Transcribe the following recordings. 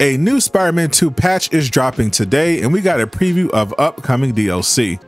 A new Spider-Man 2 patch is dropping today, and we got a preview of upcoming DLC.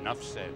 Enough said.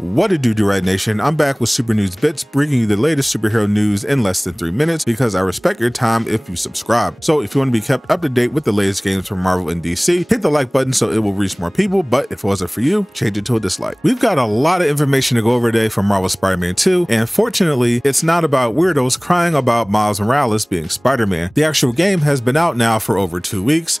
What it do, Durag Nation? I'm back with Super News Bits, bringing you the latest superhero news in less than three minutes because I respect your time if you subscribe. So if you want to be kept up to date with the latest games from Marvel and DC, hit the like button so it will reach more people, but if it wasn't for you, change it to a dislike. We've got a lot of information to go over today from Marvel Spider-Man 2, and fortunately, it's not about weirdos crying about Miles Morales being Spider-Man. The actual game has been out now for over two weeks,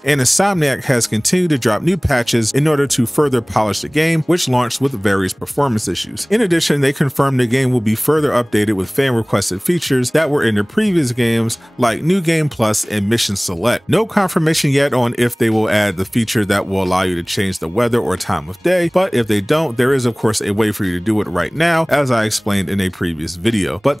and Insomniac has continued to drop new patches in order to further polish the game, which launched with various performance issues. In addition, they confirmed the game will be further updated with fan requested features that were in the previous games like New Game Plus and Mission Select. No confirmation yet on if they will add the feature that will allow you to change the weather or time of day, but if they don't, there is of course a way for you to do it right now, as I explained in a previous video. But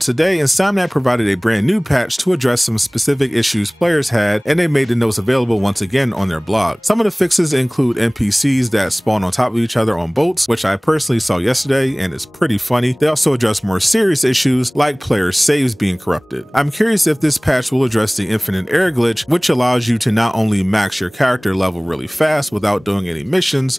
today, Insomniac provided a brand new patch to address some specific issues players had, and they made the notes available once again on their blog. Some of the fixes include NPCs that spawn on top of each other on boats, which I personally saw yesterday and is pretty funny. They also address more serious issues like player saves being corrupted. I'm curious if this patch will address the infinite air glitch, which allows you to not only max your character level really fast without doing any missions,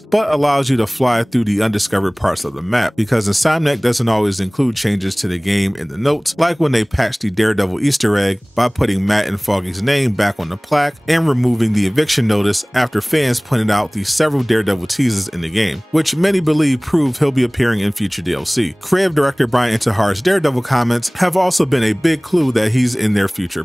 but allows you to fly through the undiscovered parts of the map, because Insomniac doesn't always include changes to the game in the notes, like when they patched the Daredevil Easter egg by putting Matt and Foggy's name back on the plaque and removing the eviction notice after fans pointed out the several Daredevil teases in the game, which many believe prove he'll be appearing in future DLC. Creative director Brian Intihar's Daredevil comments have also been a big clue that he's in their future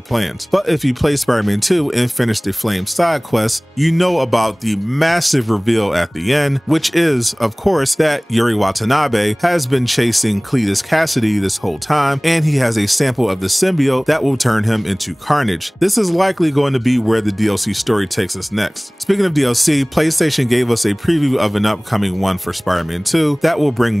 plans. But if you play Spider-Man 2 and finish the Flame side quest, you know about the massive reveal at the end, which is, of course, that Yuri Watanabe has been chasing Cletus Kasady this whole time, and he has a sample of the symbiote that will turn him into Carnage. This is likely going to be where the DLC story takes us next. Speaking of DLC, PlayStation gave us a preview of an upcoming one for Spider-Man 2 that will bring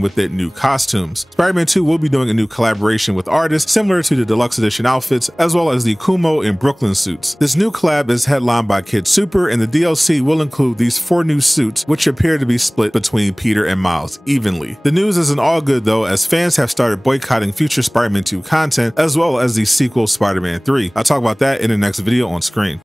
with it new costumes. Spider-Man 2 will be doing a new collaboration with artists similar to the deluxe edition outfits, as well as the Kumo and Brooklyn suits. This new collab is headlined by Kid Super, and the DLC will include these four new suits, which appear to be split between Peter and Miles evenly. The news isn't all good though, as fans have started boycotting future Spider-Man 2 content, as well as the sequel Spider-Man 3. I'll talk about that in the next video on screen.